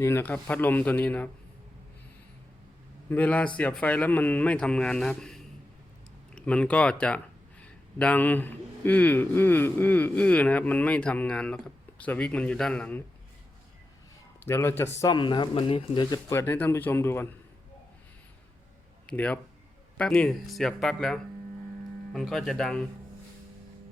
นี่นะครับ พัดลมตัวนี้นะครับ เวลาเสียบไฟแล้วมันไม่ทำงานนะครับ มันก็จะดังอื้ออื้ออื้ออื้อนะครับ มันไม่ทำงานแล้วครับสวิตมันอยู่ด้านหลัง เดี๋ยวเราจะซ่อมนะครับวันนี้ เดี๋ยวจะเปิดให้ท่านผู้ชมดูก่อนเดี๋ยวแป๊บนี่เสียบปลั๊กแล้ว มันก็จะดัง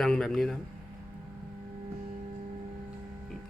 ดังแบบนี้นะครับ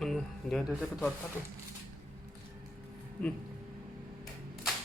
มันเดี๋ยวเดี๋ยวจะไปถอดปลั๊กก่อนอืม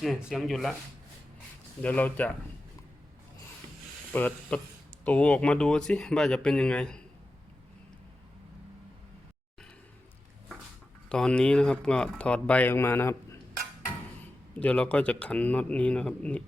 นี่เสียงหยุดละ เดี๋ยวเราจะเปิดประตูออกมาดูสิว่าจะเป็นยังไง ตอนนี้นะครับก็ถอดใบออกมานะครับ เดี๋ยวเราก็จะขันน็อตนี้นะครับนี่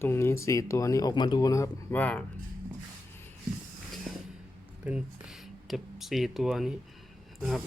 ตรงนี้สี่ตัวนี้ออกมาดูนะครับว่า เป็นจะสี่ตัวนี้ นะครับ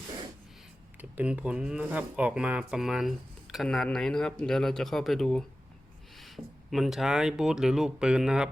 จะเป็นผลนะครับออกมาประมาณขนาดไหนนะครับ เดี๋ยวเราจะเข้าไปดู มันใช้บูทหรือลูกปืนนะครับ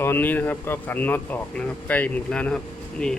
ตอนนี้นะครับก็ขันน็อตออกนะครับ ใกล้หมดแล้วนะครับ นี่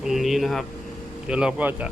ตรงนี้นะครับ เดี๋ยวเราก็จะ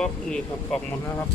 ชวบนี่ครับออกหมดแล้วครับ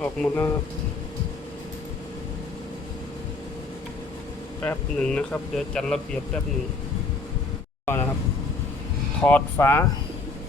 ออกหมดแล้วครับแป๊บหนึ่งนะครับ เดี๋ยวจัดระเบียบแป๊บหนึ่งก็นะครับ ถอดฝา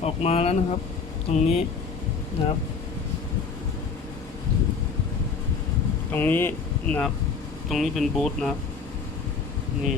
ออกมาแล้วนะครับ ตรงนี้นะครับ ตรงนี้นะครับ ตรงนี้เป็นบูทนะครับ นี่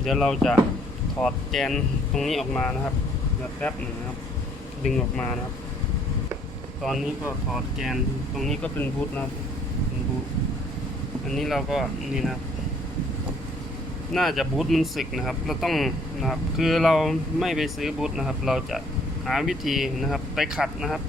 เดี๋ยวเราจะถอดแกนตรงนี้ออกมานะครับ เดี๋ยวแป๊บหนึ่งนะครับ ดึงออกมานะครับ ตอนนี้ก็ถอดแกนตรงนี้ก็เป็นบูทนะครับเป็นบูทอันนี้เราก็นี่นะน่าจะบูทมันสึกนะครับ เราต้องนะครับ คือเราไม่ไปซื้อบูทนะครับ เราจะหาวิธีนะครับ ไปขัดนะครับ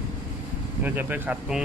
เราจะไปขัดตรง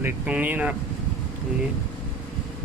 เหล็กตรงนี้นะครับ ตรงนี้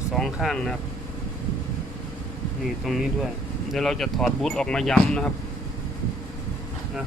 สองข้างนะครับ นี่ตรงนี้ด้วย เดี๋ยวเราจะถอดบูทออกมาย้ำนะครับนะ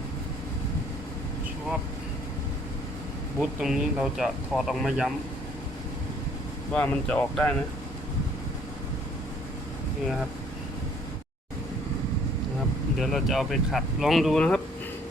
ชอบ บูทตรงนี้เราจะถอดออกมาย้ำว่ามันจะออกได้ไหมนี่นะครับนะครับ เดี๋ยวเราจะเอาไปขัดลองดูนะครับ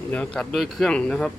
เดี๋ยวขัดด้วยเครื่องนะครับ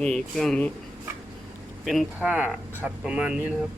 นี่เครื่องนี้ เป็นผ้าขัดประมาณนี้นะครับ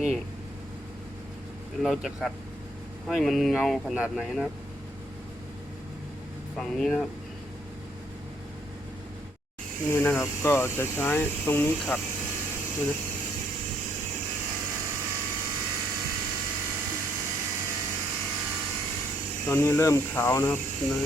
นี่เราจะขัดให้มันเงาขนาดไหนนะครับ ฝั่งนี้นะครับ นี่นะครับก็จะใช้ตรงนี้ขัดนี่นะตอนนี้เริ่มขาวนะครับนะ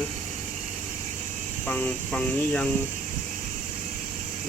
ฝั่งฝั่งนี้ยัง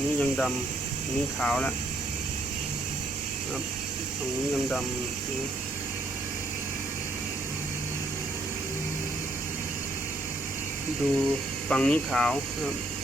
นี้ยังดำนี้ขาวแล้วครับฝั่งนี้ยังดำนะดูฝั่งนี้ขาวนะครับ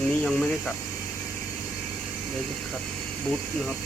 อันนี้ยังไม่ได้ขัดเดี๋ยวจะขัดบูทนะครับ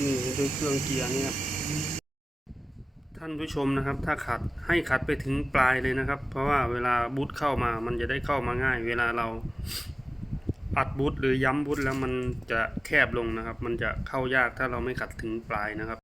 นี่ด้วยเครื่องเกียร์นี่ครับท่านผู้ชมนะครับ ถ้าขัดให้ขัดไปถึงปลายเลยนะครับ เพราะว่าเวลาบูทเข้ามามันจะได้เข้ามาง่าย เวลาเราอัดบูทหรือย้ำบูทแล้วมันจะแคบลงนะครับ มันจะเข้ายากถ้าเราไม่ขัดถึงปลายนะครับ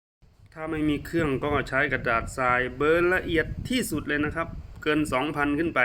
ถ้าไม่มีเครื่องก็ใช้กระดาษทรายเบอร์ละเอียดที่สุดเลยนะครับ เกิน 2,000 ขึ้นไป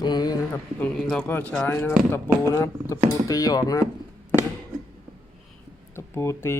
ตรงนี้นะครับ ตรงนี้เราก็ใช้นะครับ ตะปูนะครับ ตะปูตีออกนะครับตะปูตี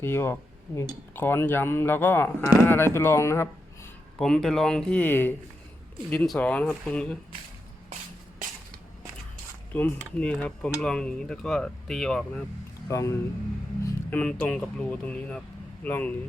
ตีออกค้อนย้ำแล้วก็หาอะไรไปลองนะครับ ผมไปลองที่ดินสอนะครับตรงนี้ตุ้มนี่ครับ ผมลองอย่างนี้แล้วก็ตีออกนะครับลองให้มันตรงกับรูตรงนี้นะครับลองนี้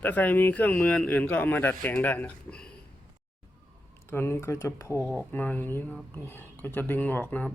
ถ้าใครมีเครื่องมืออนอื่นก็เอามาดัดแปลงได้นะครับ ตอนนี้ก็จะโผล่ออกมาอย่างนี้นะครับนี่ก็จะดึงออกนะครับ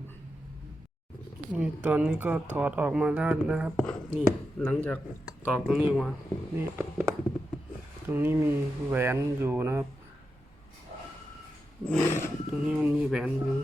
นี่ตอนนี้ก็ถอดออกมาแล้วนะครับ นี่หลังจากตอกตรงนี้ออกมานี่ตรงนี้มีแหวนอยู่นะครับนี่ตรงนี้มันมีแหวนอยู่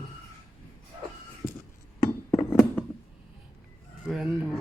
แหวนอยู่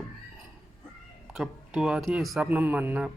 กับตัวที่ซับน้ำมันนะครับ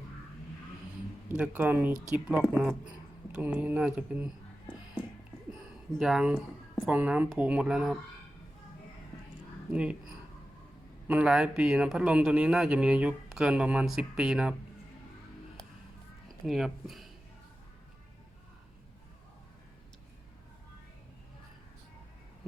แล้วก็มีกิฟล็อกนะครับ ตรงนี้น่าจะเป็น ยางฟองน้ำผูหมดแล้วนะครับ นี่ มันหลายปีนะพัดลมตัวนี้น่าจะมีอายุเกินประมาณสิบปีนะครับ นี่ครับ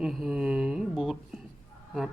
อือหือบูทครับ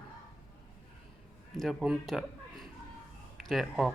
เดี๋ยวผมจะแกะออก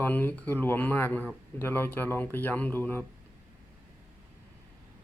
ตอนนี้คือหลวมมากนะครับ เดี๋ยวเราจะลองไปย้ำดูนะครับ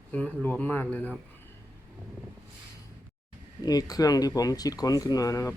เห็นไหมหลวมมากเลยนะครับ นี่เครื่องที่ผมคิดค้นขึ้นมานะครับ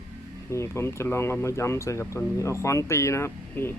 นี่ผมจะลองเอามาย้ำใส่กับตัวนี้ เอาค้อนตีนะครับ นี่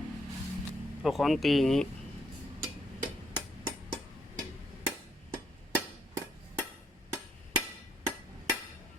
เอาค้อนตีอย่างนี้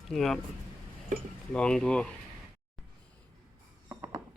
นี่ครับ ลองดู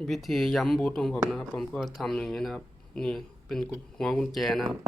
วิธีย้ำบูทของผมนะครับ ผมก็ทำอย่างนี้นะครับ นี่เป็นกุหัวกุญแจนะครับ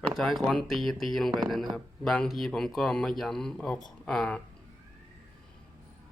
ก็ใช้ค้อนตีตีลงไปเลยนะครับ บางทีผมก็มาย้ำเอาอ่า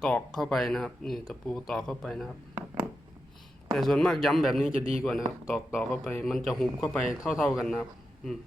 ตอกเข้าไปนะครับ นี่ตะปูตอกเข้าไปนะครับ แต่ส่วนมากย้ำแบบนี้จะดีกว่านะครับ ตอกตอกเข้าไป มันจะหุบเข้าไปเท่า ๆกันนะครับ อืม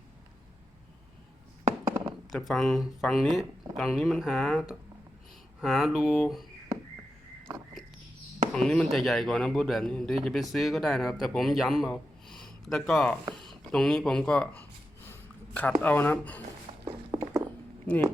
แต่ฝั่งฝั่งนี้ฝั่งนี้มันหา หารู ฝั่งนี้มันจะใหญ่กว่านะบูธแบบนี้หรือจะไปซื้อก็ได้นะครับ แต่ผมย้ำเอา แล้วก็ตรงนี้ผมก็ขัดเอานะครับนี่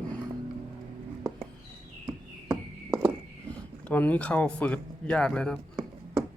ตอนนี้เข้าฝืดยากเลยนะ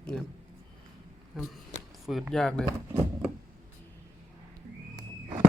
เนี่ยฝืดยากเลย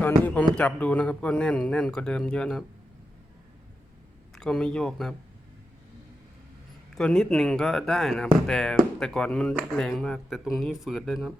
ตอนนี้ผมจับดูนะครับ ก็แน่นแน่นกว่าเดิมเยอะนะครับ ก็ไม่โยกนะครับ ก็นิดหนึ่งก็ได้นะครับ แต่แต่ก่อนมันแรงมาก แต่ตรงนี้ฝืดเลยนะ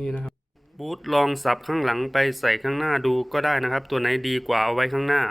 นี่นะครับบูทลองสับข้างหลังไปใส่ข้างหน้าดูก็ได้นะครับ ตัวไหนดีกว่าเอาไว้ข้างหน้า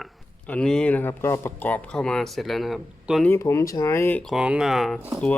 อันนี้นะครับก็ประกอบเข้ามาเสร็จแล้วนะครับ ตัวนี้ผมใช้ของอ่าตัว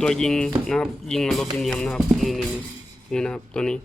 ตัวยิงนะครับ ยิงอลูมิเนียมนะครับนี่นี่นี่นะครับตัวนี้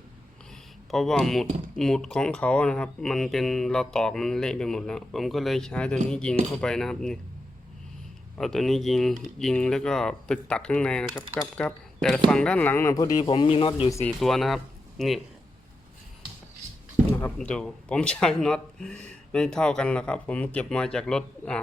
เพราะว่าหมุดหมุดของเขานะครับ มันเป็นเราตอกมันเละไปหมดแล้ว ผมก็เลยใช้ตัวนี้ยิงเข้าไปนะครับนี่เอาตัวนี้ยิงยิงแล้วก็ไปตัดข้างในนะครับกับกับแต่ฝั่งด้านหลังนะพอดีผมมีน็อตอยู่สี่ตัวนะครับ นี่นะครับดูผมใช้น็อตไม่เท่ากันหรอกครับ ผมเก็บมาจากรถอ่า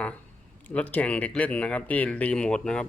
รถแข่งเด็กเล่นนะครับ ที่รีโมทนะครับ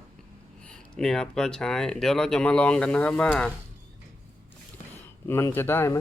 นี่ครับก็ใช้ เดี๋ยวเราจะมาลองกันนะครับว่า มันจะได้ไหม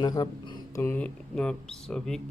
นะครับ ตรงนี้นะครับสวิก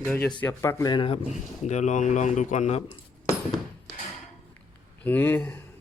เดี๋ยวจะเสียบปลั๊กเลยนะครับ เดี๋ยวลองลองดูก่อนนะครับอันนี้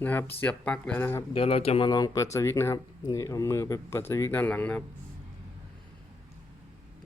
นะครับเสียบปลั๊กแล้วนะครับ เดี๋ยวเราจะมาลองเปิดสวิตช์นะครับนี่เอามือไปเปิดสวิตช์ด้านหลังนะครับ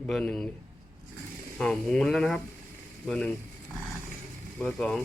เบอร์หนึ่งนี่อ้าวหมุนแล้วนะครับ เบอร์หนึ่งเบอร์สอง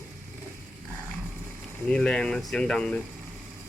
อันนี้แรงนะเสียงดังเลย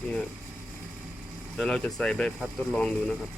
เนี่ยเดี๋ยวเราจะใส่ใบพัดทดลองดูนะครับ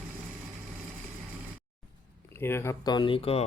นี่นะครับ ตอนนี้ก็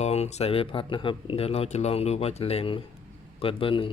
ลองใส่ใบพัดนะครับ เดี๋ยวเราจะลองดูว่าจะแรงไหมเปิดเบอร์หนึ่ง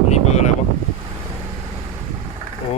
อันนี้เบอร์อะไรวะอ๋อ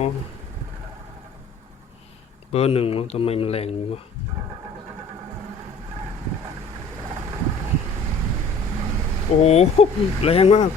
เบอร์หนึ่งเนอะทำไมมันแรงอย่างนี้วะ โอ้โหแรงมาก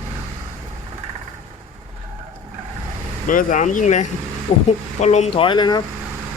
เบอร์สามยิ่งแรงโอ้พัดลมถอยเลยนะครับ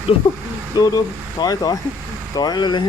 ดูดูดูถอยถอยถอยเลยเลย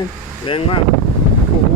แรงมาก โอ้โห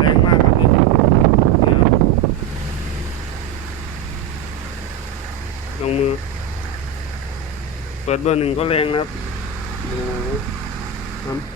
แรงมากครับนี่ลงมือ เปิดเบอร์หนึ่งก็แรงนะครับโอ้โหครับ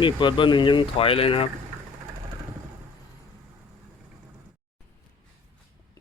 นี่เปิดเบอร์หนึ่งยังถอยเลยนะครับ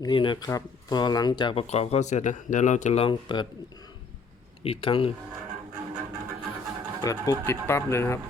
นี่นะครับ พอหลังจากประกอบเข้าเสร็จนะ เดี๋ยวเราจะลองเปิดอีกครั้งหนึ่งเปิดปุ๊บติดปั๊บเลยนะครับ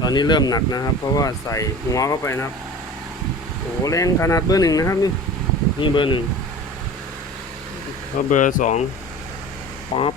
ตอนนี้เริ่มหนักนะครับ เพราะว่าใส่หัวเข้าไปนะครับ โอ้โหแรงขนาดเบอร์หนึ่งนะครับนี่นี่เบอร์หนึ่งแล้วเบอร์สองปั๊บ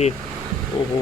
นี่ โอ้โห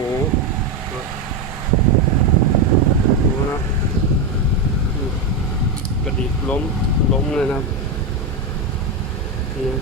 ดูนะกระดิกล้มล้มเลยนะครับนี่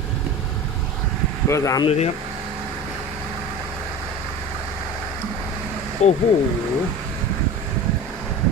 เบอร์สามเลยทีครับ โอ้โห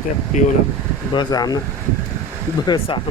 แทบปิวนะเบอร์สามนะ เบอร์สาม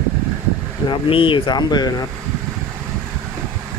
นะครับ มีอยู่สามเบอร์นะครับ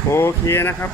โอเคนะครับ